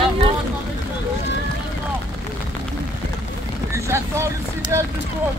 Et j'attends le signal du coach.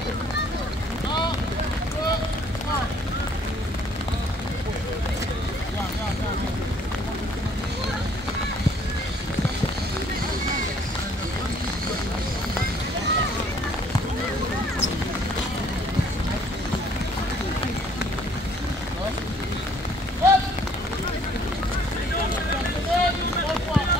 C'est bien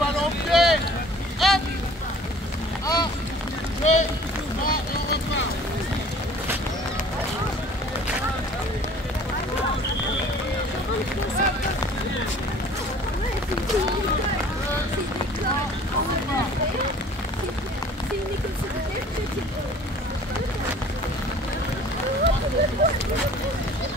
ballon pied. Hop. Un, deux, trois, on repart.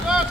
Stop!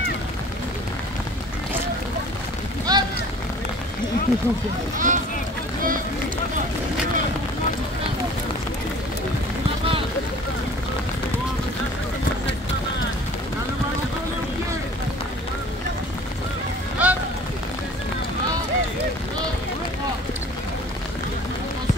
Attention,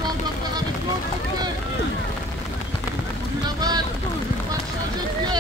on doit faire avec l'autre pied On la balle, pas changer de pied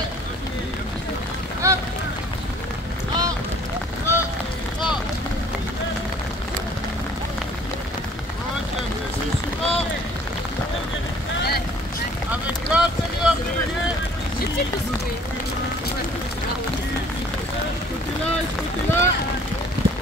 Потеряй, потеряй!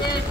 Yes.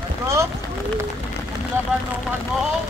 D'accord. On est là-bas normalement.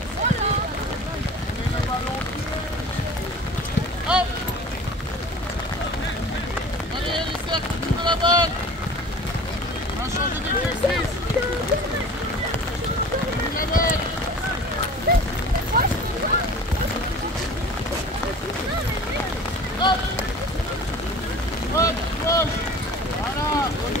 Thank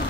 you.